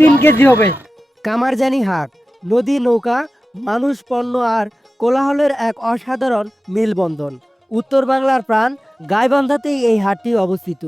তিন কেজি হবে। কামারজানি হাট, নদী, নৌকা, মানুষ, পণ্য আর কোলাহলের এক অসাধারণ মেলবন্ধন। উত্তর বাংলার প্রাণ গাইবান্ধাতেই এই হাটটি অবস্থিত।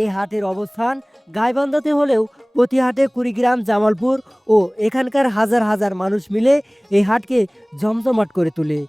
এই হাটের অবস্থান গাইবান্ধাতে হলেও প্রতি হাটে কুড়িগ্রাম, জামালপুর ও এখানকার হাজার হাজার মানুষ মিলে এই হাটকে জমজমাট করে তোলে।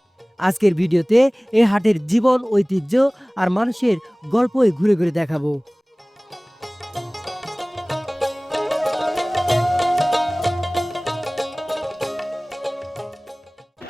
আজকের ভিডিওতে এই হাটের জীবন, ঐতিহ্য আর মানুষের গল্পই ঘুরে ঘুরে দেখাবো।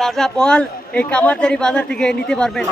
তাজা ফল এই কামারদারি বাজার থেকে নিতে পারবেন।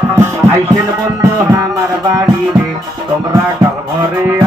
আইসেন বন্ধু আমার বাড়ি রে তোমরা কাল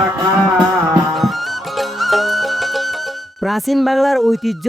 আখা প্রাচীন বাংলার ঐতিহ্য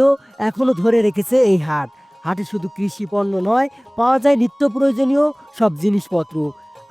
এখনও ধরে রেখেছে এই হাট। হাটে শুধু কৃষি পণ্য নয় পাওয়া যায় নিত্য প্রয়োজনীয় সব জিনিসপত্র।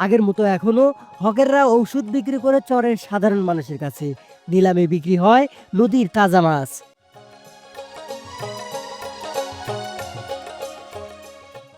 আগের মতো এখনও হকেররা ঔষধ বিক্রি করে চরের সাধারণ মানুষের কাছে। নিলামে বিক্রি হয় নদীর তাজা মাছ।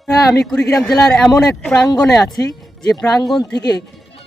হ্যাঁ আমি কুড়িগ্রাম জেলার এমন এক প্রাঙ্গণে আছি যে প্রাঙ্গণ থেকে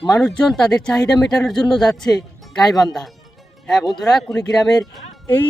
মানুষজন তাদের চাহিদা মেটানোর জন্য যাচ্ছে গাইবান্ধা। হ্যাঁ বন্ধুরা কুড়িগ্রামের এই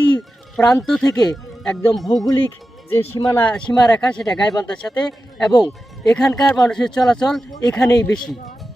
প্রান্ত থেকে একদম ভৌগোলিক যে সীমানা সীমারেখা সেটা গাইবান্ধার সাথে এবং এখানকার মানুষের চলাচল এখানেই বেশি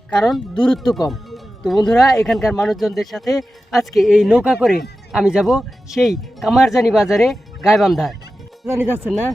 কারণ দূরত্ব কম। তো বন্ধুরা এখানকার মানুষজনদের সাথে আজকে এই নৌকা করে আমি যাব সেই কামারজানি বাজারে গাইবান্ধায়। জানি যাচ্ছেন না?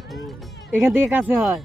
এখান থেকে কাছে হয়।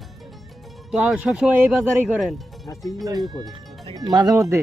তো আর সবসময় এই বাজারেই করেন? মাঝে মধ্যে?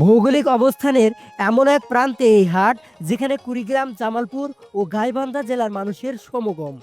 ভৌগোলিক অবস্থানের এমন এক প্রান্তে এই হাট যেখানে কুড়িগ্রাম জামালপুর ও গাইবান্ধা জেলার মানুষের সমগম।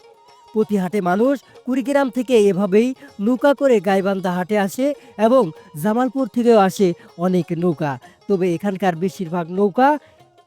প্রতি হাটে মানুষ কুড়িগ্রাম থেকে এভাবেই নৌকা করে গাইবান্ধা হাটে আসে এবং জামালপুর থেকেও আসে অনেক নৌকা। তবে এখানকার বেশিরভাগ নৌকা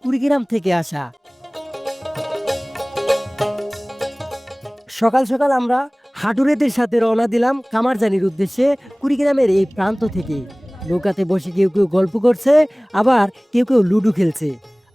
কুড়িগ্রাম থেকে আসা। সকাল সকাল আমরা হাটুরেদের সাথে রওনা দিলাম কামারজানির উদ্দেশ্যে কুড়িগ্রামের এই প্রান্ত থেকে। নৌকাতে বসে কেউ কেউ গল্প করছে, আবার কেউ কেউ লুডো খেলছে।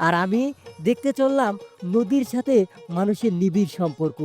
আর আমি দেখতে চললাম নদীর সাথে মানুষের নিবিড় সম্পর্ক,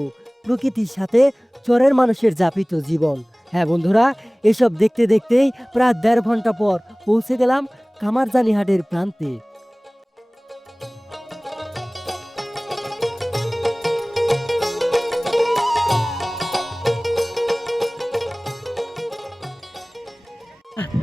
প্রকৃতির সাথে চরের মানুষের যাপিত জীবন। হ্যাঁ বন্ধুরা, এসব দেখতে দেখতেই প্রায় দেড় ঘণ্টা পর পৌঁছে গেলাম কামারজানি হাটের প্রান্তে।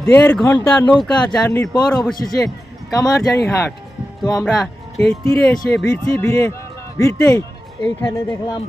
দেড় ঘণ্টা নৌকা জার্নির পর অবশেষে কামারজানি হাট। তো আমরা এই তীরে এসে ভিড়ছি ভিড়ে ভিড়তেই এইখানে দেখলাম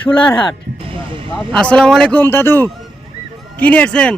সোলার হাট। আসসালামু আলাইকুম দাদু। কি নিয়ে এসছেন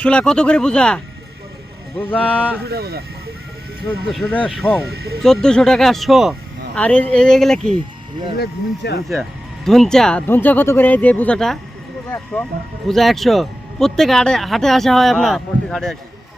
শোলা কত করে বোঝা? বোঝা চোদ্দশো টাকা শো চোদ্দশো টাকা শো। আর এ- এ- কি? ধনচা। ধনচা। কত করে এই যে পূজাটা পূজা একশো। প্রত্যেক হাটে হাটে আসা হয় আপনার?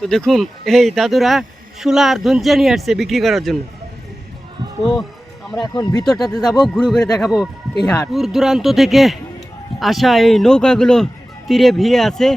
তো দেখুন এই দাদুরা শুলা আর ধনচা নিয়ে আসছে বিক্রি করার জন্য। তো আমরা এখন ভিতরটাতে যাব ঘুরে ঘুরে দেখাবো এই হাট। দূর দূরান্ত থেকে আসা এই নৌকাগুলো তীরে ভিড়ে আছে।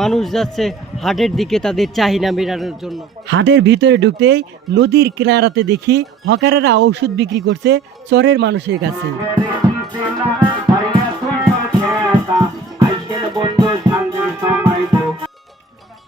মানুষ যাচ্ছে হাটের দিকে তাদের চাহিদা মেটানোর জন্য। হাটের ভিতরে ঢুকতেই নদীর কিনারাতে দেখি হকারেরা ঔষধ বিক্রি করছে চরের মানুষের কাছে।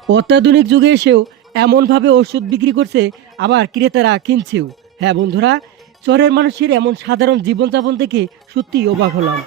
অত্যাধুনিক যুগে এসেও এমনভাবে ওষুধ বিক্রি করছে আবার ক্রেতারা কিনছেও। হ্যাঁ বন্ধুরা, চরের মানুষের এমন সাধারণ জীবনযাপন দেখে সত্যি অবাক হলাম।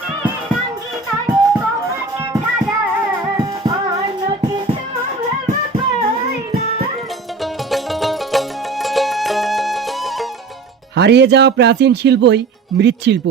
হারিয়ে যাওয়া প্রাচীন শিল্পই মৃৎশিল্প।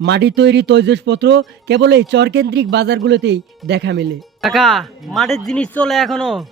মাটি তৈরি তৈজসপত্র কেবল এই চরকেন্দ্রিক বাজারগুলোতেই দেখা মেলে। কাকা, মাটির জিনিস চলে এখনও।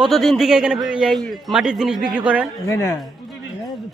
কতদিন থেকে এখানে এই মাটির জিনিস বিক্রি করেন?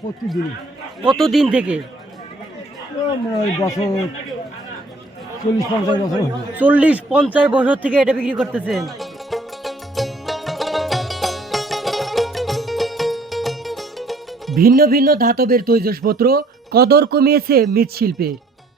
প্রতিদিন। কতদিন থেকে? বছর চল্লিশ পঞ্চাশ বছর চল্লিশ পঞ্চাশ বছর থেকে এটা বিক্রি করতেছেন? ভিন্ন ভিন্ন ধাতবের তৈজসপত্র কদর কমিয়েছে মৃৎশিল্পে।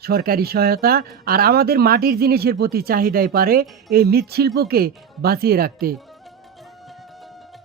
সরকারি সহায়তা আর আমাদের মাটির জিনিসের প্রতি চাহিদায় পারে এই মৃৎশিল্পকে বাঁচিয়ে রাখতে।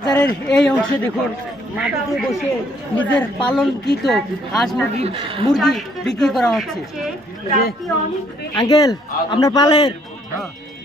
বাজারের এই অংশে দেখুন মাটিতে বসে নিজের পালনকৃত হাঁস মুরগি মুরগি বিক্রি করা হচ্ছে। আঙ্কেল আপনার পালের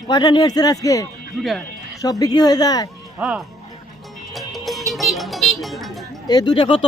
কয়টা নিয়ে এসছেন আজকে? সব বিক্রি হয়ে যায়? হ্যাঁ। এই দুইটা কত?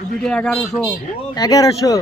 দুটো এগারোশো। এগারোশো।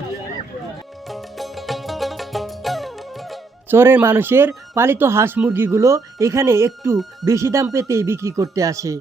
চরের মানুষের পালিত হাঁস মুরগিগুলো এখানে একটু বেশি দাম পেতেই বিক্রি করতে আসে।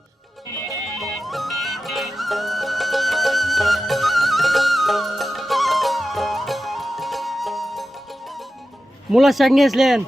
মূলা শাক নিয়ে আসলেন?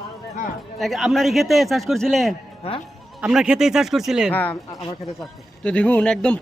আপনার এই খেতে চাষ করছিলেন? হ্যাঁ। আপনার খেতেই চাষ করছিলেন? হ্যাঁ আমার খেতে চাষ তো দেখুন একদম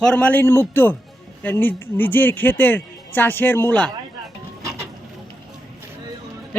ফরমালিন মুক্ত নিজের ক্ষেতের চাষের মূলা।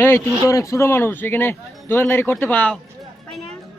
এই তুমি তো অনেক ছোট মানুষ এখানে দোকানদারি করতে পাও।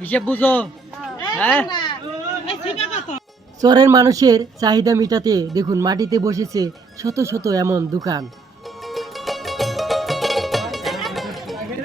হিসেব বুঝো। হ্যাঁ? চরের মানুষের চাহিদা মেটাতে দেখুন মাটিতে বসেছে শত শত এমন দোকান।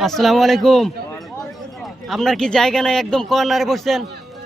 আসসালামু আলাইকুম। আপনার কি জায়গা নাই একদম কর্নারে বসছেন?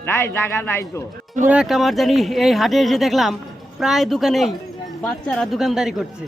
নাই জায়গা নাই তো। আমরা জানি এই হাটে এসে দেখলাম প্রায় দোকানেই বাচ্চারা দোকানদারি করছে।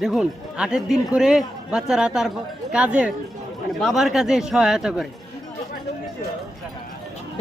দেখুন হাটের দিন করে বাচ্চারা তার কাজে মানে বাবার কাজে সহায়তা করে।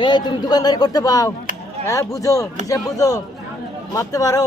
এই তুমি দোকানদারি করতে পাও। হ্যাঁ বুঝো হিসাব বুঝো মারতে পারো।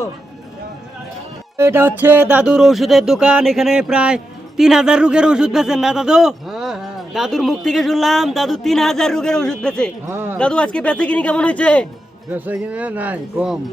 এটা হচ্ছে দাদুর ওষুধের দোকান এখানে প্রায় তিন হাজার রোগের ওষুধ বেচেন না দাদু? হ্যাঁ হ্যাঁ। দাদুর মুখ থেকে শুনলাম দাদু তিন হাজার রোগের ওষুধ বেচে। হ্যাঁ। দাদু আজকে বেচে কিনি কেমন হয়েছে?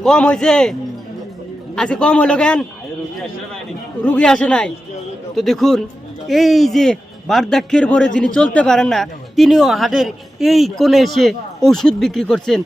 কম। হয়েছে? আজকে কম হলো কেন? রুগী আসে নাই। তো দেখুন, এই যে বার্ধক্যের ভরে যিনি চলতে পারেন না, তিনিও হাটের এই কোণে এসে ওষুধ বিক্রি করছেন।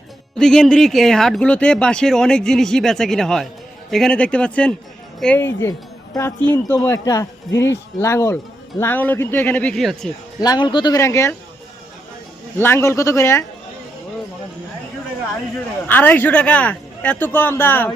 কেন্দ্রিক এই হাটগুলোতে বাঁশের অনেক জিনিসই বেচা কিনা হয়। এখানে দেখতে পাচ্ছেন, এই যে প্রাচীনতম একটা জিনিস, লাঙল। লাঙলও কিন্তু এখানে বিক্রি হচ্ছে। লাঙল কত করে, আঙ্কেল? লাঙ্গল কত করে? আড়াইশো টাকা। এত কম দাম।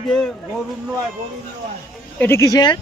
এটা কিসের?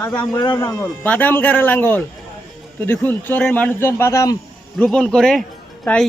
বাদাম গেরা নাঙ্গল বাদাম গাড়া লাঙ্গল তো দেখুন চরের মানুষজন বাদাম রোপণ করে তাই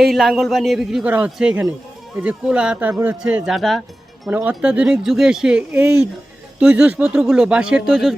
এই লাঙ্গল বানিয়ে বিক্রি করা হচ্ছে এখানে। এই যে কোলা তারপর হচ্ছে জাডা মানে অত্যাধুনিক যুগে এসে এই তৈজসপত্রগুলো বাঁশের তৈজস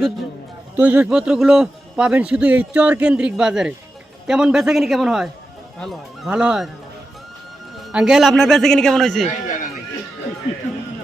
তৈজসপত্রগুলো পাবেন শুধু এই চর কেন্দ্রিক বাজারে। কেমন বেচাকিনি কেমন হয়? ভালো হয়। ভালো হয়। আঙ্কেল আপনার বেচাকিনি কেমন হয়েছে?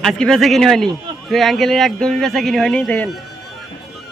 আজকে বেচাকিনি হয়নি। তো আঙ্কেলের একদমই বেচাকিনি হয়নি দেখেন।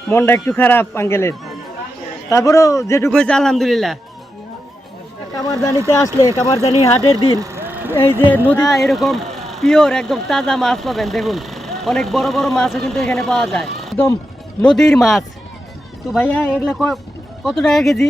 মনটা একটু খারাপ আঙ্কেলের। তারপরেও যেটুকু হয়েছে আলহামদুলিল্লাহ। কামার জানিতে আসলে কামার জানি হাটের দিন এই যে নদী এরকম পিওর একদম তাজা মাছ পাবেন দেখুন। অনেক বড় বড় মাছও কিন্তু এখানে পাওয়া যায়। একদম নদীর মাছ। তো ভাইয়া এগুলো কত টাকা কেজি?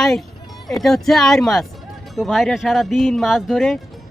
আয় এটা হচ্ছে আয়ের মাছ। তো ভাইরা সারা দিন মাছ ধরে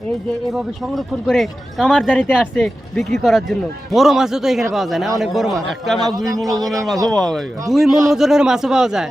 এই যে এভাবে সংরক্ষণ করে কামার জারিতে আসছে বিক্রি করার জন্য। বড় মাছও তো এখানে পাওয়া যায় না অনেক বড় মাছ। একটা মাছ দুই মূল ওজনের মাছও পাওয়া যায় দুই মন ওজনের মাছও পাওয়া যায়।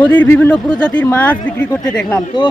নদীর বিভিন্ন প্রজাতির মাছ বিক্রি করতে দেখলাম। তো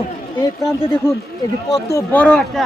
এই প্রান্তে দেখুন এই যে কত বড় একটা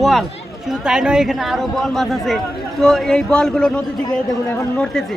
বল। শুধু তাই নয় এখানে আরও বল মাছ আছে। তো এই বলগুলো নদী থেকে দেখুন এখন নড়তেছে।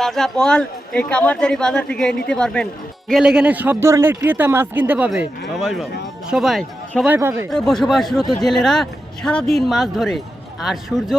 তাজা বল এই কামারজারি বাজার থেকে নিতে পারবেন। গেলে এখানে সব ধরনের ক্রেতা মাছ কিনতে পাবে। সবাই পাবে। সবাই সবাই পাবে। বসবাসরত জেলেরা সারাদিন মাছ ধরে আর সূর্য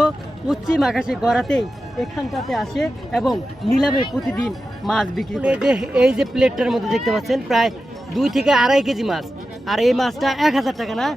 পশ্চিম আকাশে গড়াতেই এখানটাতে আসে এবং নিলামে প্রতিদিন মাছ বিক্রি করে। এই যে এই যে প্লেটটার মধ্যে দেখতে পাচ্ছেন প্রায় দুই থেকে আড়াই কেজি মাছ। আর এই মাছটা এক হাজার টাকা না?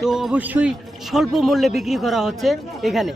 তো অবশ্যই স্বল্প মূল্যে বিক্রি করা হচ্ছে এখানে।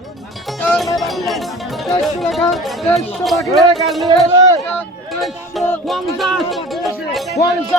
এটা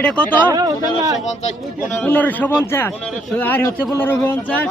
এটা কত? পনেরোশো পঞ্চাশ। তো আর হচ্ছে পনেরো পঞ্চাশ।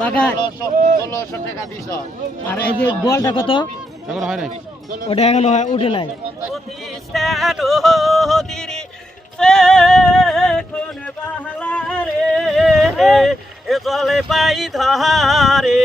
বাগান। আর এই যে বলটা কত? এখন হয় নাই। ওটা এখনও হয় উঠে নাই। জলে পাই ধারে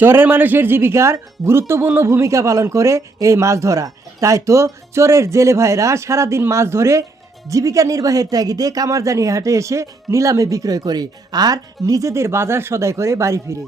চরের মানুষের জীবিকার গুরুত্বপূর্ণ ভূমিকা পালন করে এই মাছ ধরা। তাই তো চরের জেলে ভাইরা সারাদিন মাছ ধরে জীবিকা নির্বাহের ত্যাগিতে কামারজানি হাটে এসে নিলামে বিক্রয় করে আর নিজেদের বাজার সদাই করে বাড়ি ফিরে।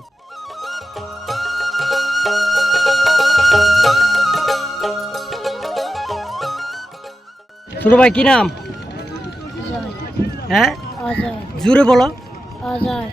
ছোট ভাই কি নাম? হ্যাঁ? জুড়ে বলো। অজয়।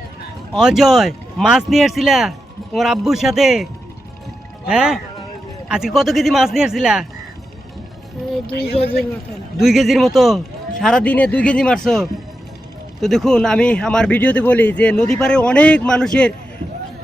অজয় মাছ নিয়ে আসছিলা? তোমার আব্বুর সাথে? হ্যাঁ? আজকে কত কেজি মাছ নিয়ে আসছিলা? দুই কেজির মতন দুই কেজির মতো? সারাদিনে দুই কেজি মারছো? তো দেখুন আমি আমার ভিডিওতে বলি যে নদী পাড়ে অনেক মানুষের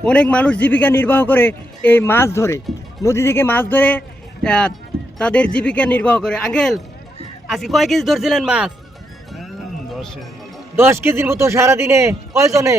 অনেক মানুষ জীবিকা নির্বাহ করে এই মাছ ধরে। নদী থেকে মাছ ধরে তাদের জীবিকা নির্বাহ করে। আঙ্কেল আজকে কয় কেজি ধরছিলেন মাছ? দশ কেজির মতো সারাদিনে। কয়জনে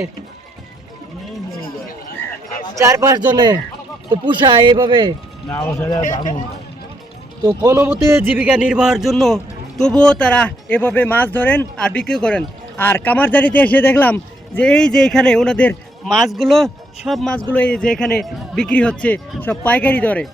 চার পাঁচ জনে তো পুষা এইভাবে। তো কোনো মতে জীবিকা নির্বাহের জন্য তবুও তারা এভাবে মাছ ধরেন আর বিক্রি করেন। আর কামারজারিতে এসে দেখলাম যে এই যে এখানে ওনাদের মাছগুলো সব মাছগুলো এই যে এখানে বিক্রি হচ্ছে সব পাইকারি দরে।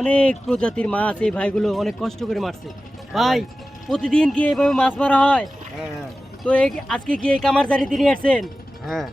অনেক প্রজাতির মাছ এই ভাইগুলো অনেক কষ্ট করে মারছে। ভাই প্রতিদিন কি এইভাবে মাছ মারা হয়? হ্যাঁ। তো এই আজকে কি এই কামারজারিতে নিয়ে আসছেন? হ্যাঁ।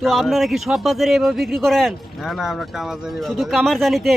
তো আপনারা কি সব বাজারে এভাবে বিক্রি করেন? না না আমরা কামাজানি শুধু কামারজানিতে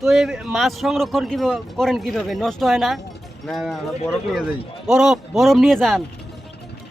তো এই মাছ সংরক্ষণ কীভাবে করেন কীভাবে? নষ্ট হয় না? না না আমরা বরফ নিয়ে যাই। বরফ বরফ নিয়ে যান।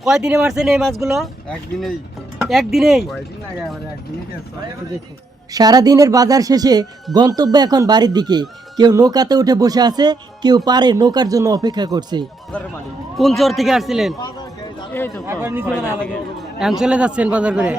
কয়দিনে মারছেন এই মাছগুলো? একদিনেই। একদিনেই? কয়দিন আগে আমার একদিনই সারাদিনের বাজার শেষে গন্তব্য এখন বাড়ির দিকে। কেউ নৌকাতে উঠে বসে আছে কেউ পারে নৌকার জন্য অপেক্ষা করছে। কোন চর থেকে আসছিলেন? এখন চলে যাচ্ছেন বাজার করে।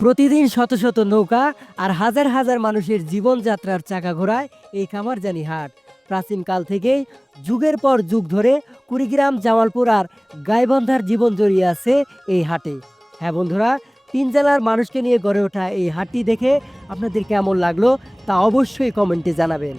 প্রতিদিন শত শত নৌকা আর হাজার হাজার মানুষের জীবনযাত্রার চাকা ঘোরায় এই কামারজানি হাট। প্রাচীনকাল থেকেই, যুগের পর যুগ ধরে কুড়িগ্রাম, জামালপুর আর গাইবান্ধার জীবন জড়িয়ে আছে এই হাটে। হ্যাঁ বন্ধুরা তিন জেলার মানুষকে নিয়ে গড়ে ওঠা এই হাটটি দেখে আপনাদের কেমন লাগল তা অবশ্যই কমেন্টে জানাবেন।